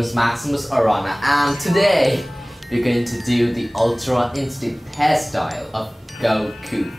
name is Maximus Aranha and today we're going to do the Ultra Instinct hairstyle of Goku.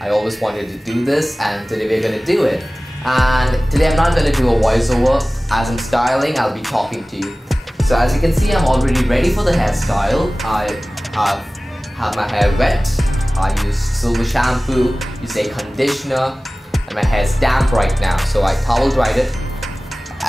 I always wanted to do this and today we're going to do it. And today I'm not going to do a voiceover. As I'm styling, I'll be talking to you. So as you can see, I'm already ready for the hairstyle. I have, have my hair wet. I use silver shampoo, use a conditioner, and my hair is damp right now. So I towel dried it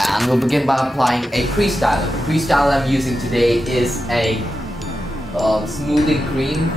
and we'll begin by applying a pre-styler. The pre-styler I'm using today is a um, smoothing cream.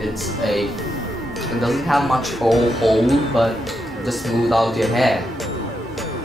It's a, it doesn't have much hold, but just smooth out your hair.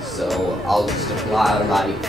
So I'll just apply like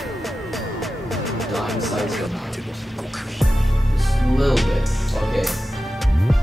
dime size amount. Just a little bit, okay.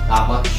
Not much.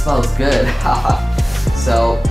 Smells good. so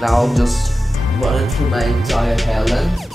now I'll just run it through my entire hair length.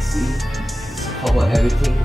See, cover everything.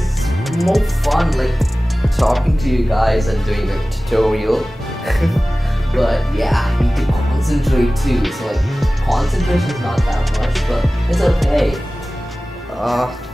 It's more fun like talking to you guys and doing a tutorial. but yeah, I need to concentrate too. So like concentration is not that much, but it's okay. Uh,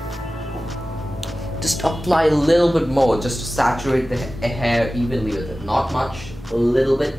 just apply a little bit more just to saturate the ha hair evenly with it. Not much, a little bit.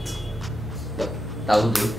Yep, that will do.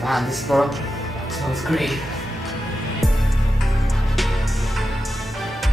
Man, this product smells great.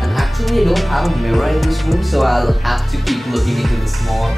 And actually I don't have a mirror in this room so I'll have to keep looking into the small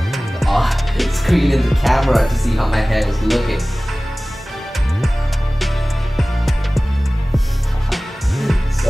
uh, screen in the camera to see how my hair is looking.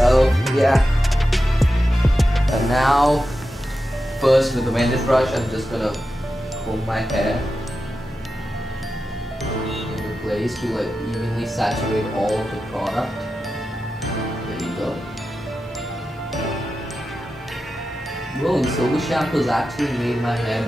So yeah. And now, first with the vented brush, I'm just gonna comb my hair in place to like evenly saturate all of the product. There you go. Whoa, silver shampoo has actually made my hair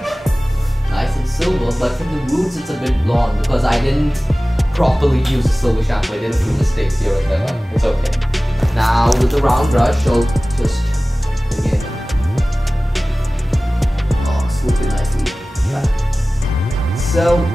nice and silver, but from the roots it's a bit blonde because I didn't properly use the silver shampoo. I did a few mistakes here and there. It's okay. Now with the round brush, I'll just again, oh, it nicely. So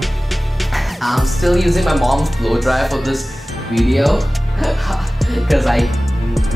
I'm still using my mom's blow dryer for this video because I'm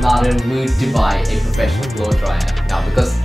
not in mood to buy a professional blow dryer now because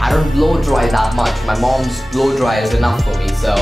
I don't blow dry that much. My mom's blow dryer is enough for me. So,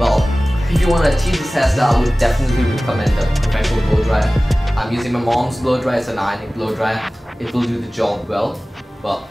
well, if you want to achieve this hairstyle, I would definitely recommend a professional blow dryer. I'm using my mom's blow dryer, it's an ironing blow dryer. It will do the job well, but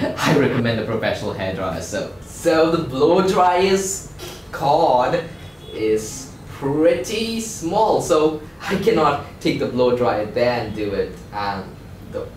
I recommend a professional hair dryer. So, so the blow dryer's cord is pretty small, so I cannot take the blow dryer there and do it. And the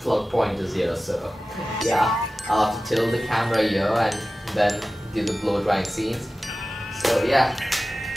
plug point is here, so yeah, I'll have to tilt the camera here and then do the blow drying scenes. So yeah,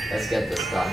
let's get this done.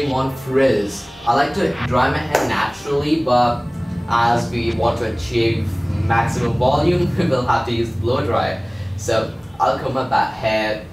Really want frizz. I like to dry my hair naturally but as we want to achieve maximum volume we will have to use blow dryer. So I'll comb my back hair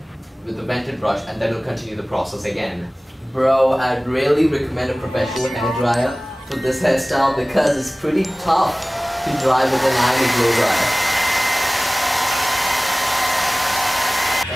with the vented brush and then we'll continue the process again. Bro, I'd really recommend a professional hair dryer for this hairstyle because it's pretty tough to dry with an iron blow dryer.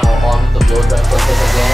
Now on with the blow dry process again.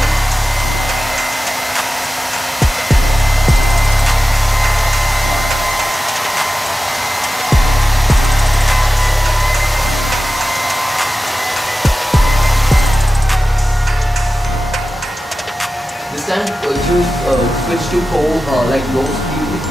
Time uh, choose uh, switch to cold uh, like low speed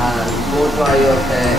and blow dry your hair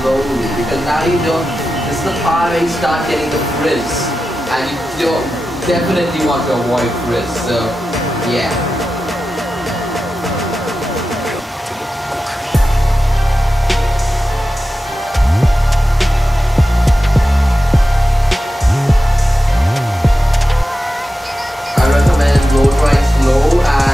slowly because now you don't this is the part where you start getting the frizz and you don't definitely want to avoid frizz. So, yeah.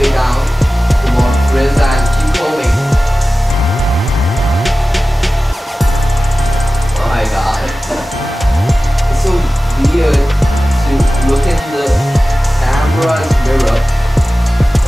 way down, come on, raise and keep going. Oh my god. it's so weird to look in the camera's mirror,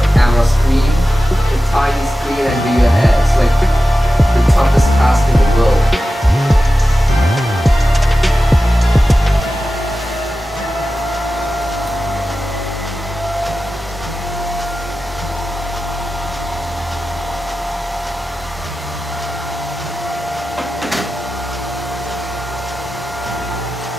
the camera screen, the tiny screen and do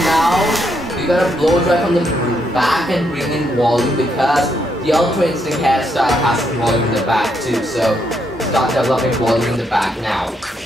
now we gotta blow dry from the back and bring in volume because the Ultra Instinct hairstyle has volume in the back too. So start developing volume in the back now.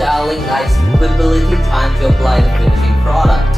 styling nice movability time to apply the finishing product.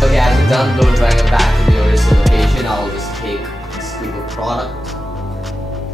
Okay, as it's done blow drying it back to the original location, I'll just take a scoop of product,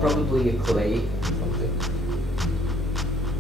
probably a clay, something.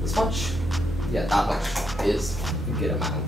This much? Yeah, that much is a good amount.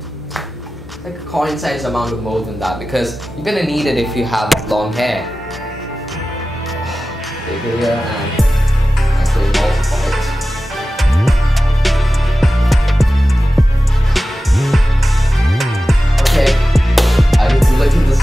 Like a coin-sized amount of more than that because you're gonna need it if you have long hair. Take it here and actually multiply it.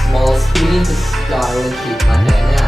The small screen to style and shape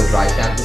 shampoo. I prefer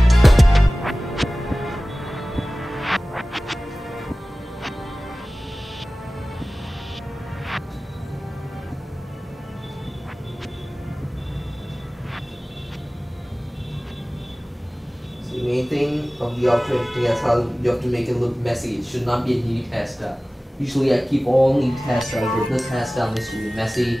should not be a neat hairstyle. Usually I keep all neat hairstyles, but this hairstyle needs to be messy.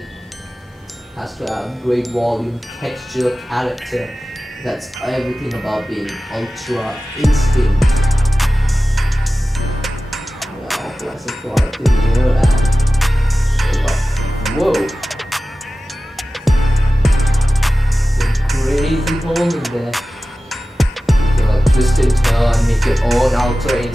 Has to have great volume, texture, character. That's everything about being Ultra Instinct. Yeah, I'll a product in here and. Whoa!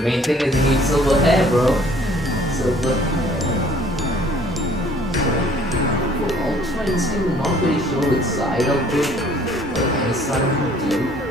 The main thing is you need silver hair, bro. Silver. For ultra instinct, not very sure which side I'll do. Or any side I'll do.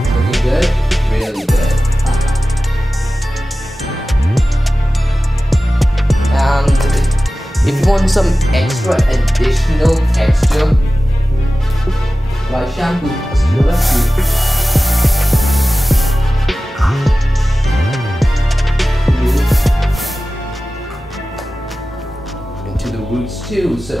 The roots too, so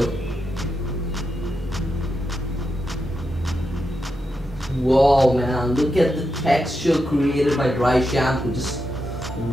Whoa, man, look at the texture created by dry shampoo. Just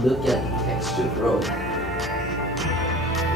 look at the texture, bro.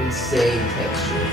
Insane texture.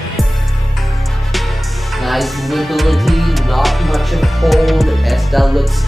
Nice movability, not much of hold. The hairstyle looks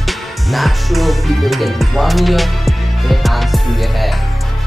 natural. People can run your their hands through your hair.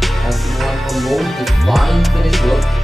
And if you want a more defined finish look,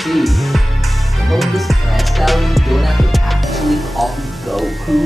See, about this hairstyle, you don't have to actually copy Goku.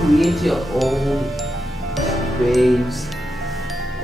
Create your own waves,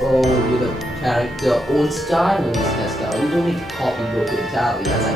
own with a character, own style in this hairstyle. You don't need to copy Goku entirely as I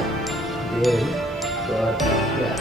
did, but yeah.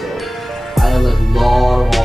So I have a lot of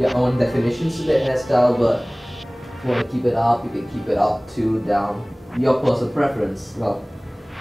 your own definitions to the hairstyle, but if you want to keep it up, you can keep it up too, down, your personal preference. Well,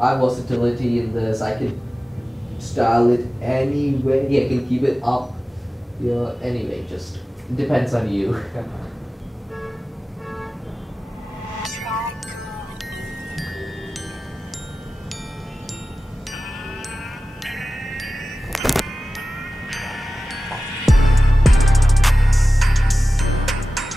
I have versatility in this, I can style it anyway. Yeah, you can keep it up. Yeah, anyway, just depends on you.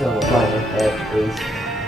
I'm applying a hair paste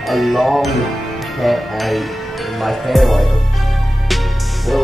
along with hair and my hair oil. So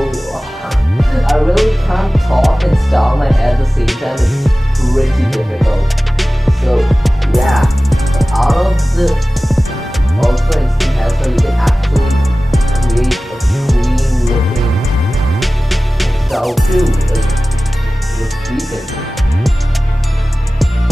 I really can't talk and style my hair at the same time. It's pretty difficult. So yeah, out of the Ultra Instinct hairstyle, you can actually create a clean looking style too. It looks decent.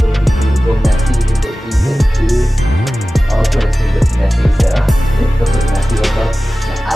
So you go messy, you can go I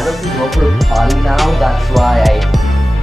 love to go for a party now, that's why I,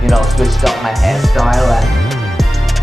you know, switched up my hairstyle and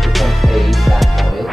put some paste and oil.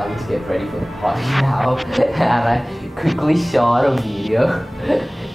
I need to get ready for the party now, and I quickly shot a video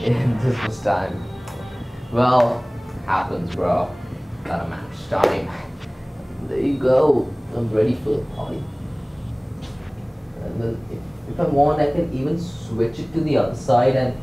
and this was time. Well, happens, bro. Got a match time. There you go. I'm ready for the party. And then if, I want, I can even switch it to the other side and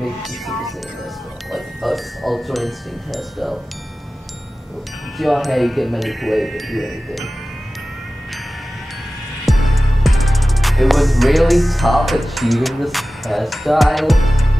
make it the same hairstyle, like us Ultra Instinct hairstyle. With your hair, you can manipulate it, do anything. It was really tough achieving this hairstyle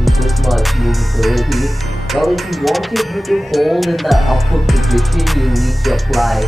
with this much movability. Well, if you want your hair to hold in that upward position, you need to apply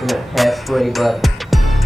you know, hairspray, but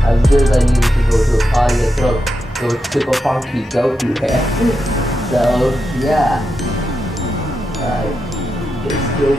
as it is, I needed to go to a party, I go super funky go-to hair. so, yeah. I can still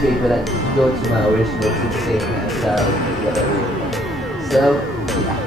shape it and go to my original the same hairstyle, whatever. So, yeah.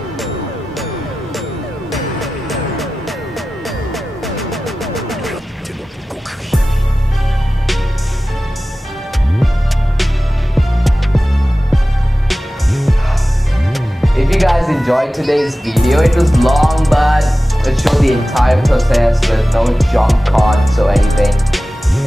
Enjoyed today's video, it was long but it showed the entire process with no jump cuts or anything.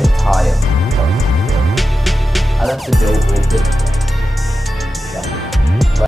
Entire process. I left the door open. Yeah.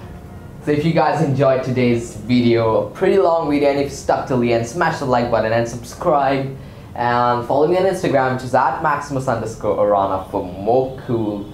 So if you guys enjoyed today's video, a pretty long video, and if you stuck till the end, smash the like button and subscribe. And follow me on Instagram, which is at Maximus underscore Aranha for more cool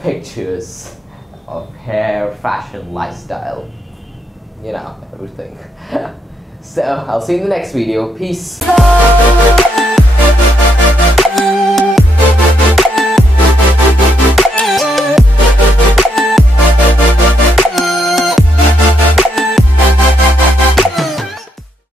pictures of hair, fashion, lifestyle. You know, everything. so, I'll see you in the next video. Peace.